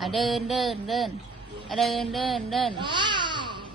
อะเดินเดินเดินอะเดินเดินเดิน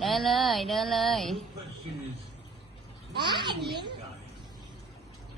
เดินเลยเดินเลย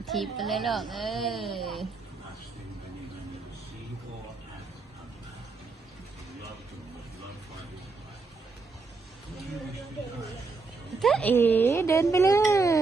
ทีบไปเลยลูกเออเจ๊เอ๋เดินไปเล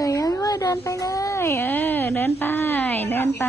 ยเออเดินไปเลย เออ เดินไป เดินไป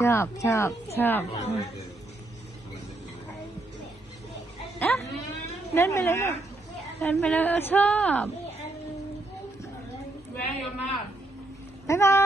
ชอบชอบชอบ เดินไปเลยลูกเดินไปเลยเออชอบแม่เยอะมากบ๊ายบา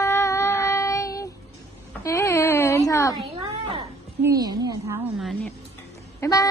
ยเอ๊ชอบนี่เนี่ยเท้าออกมาเนี่ยบ๊ายบา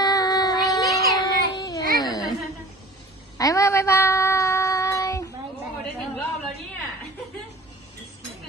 ยเออไปมาบ๊ายบายโอ้ได้หนึ่งรอบแล้วเนี่ย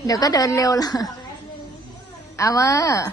เดี๋ยวก็เดินเร็วละเอาเวอร์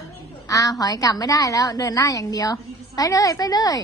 อ่าหอยกลับไม่ได้แล้ว เดินหน้าอย่างเดียว ไปเลย ไปเลย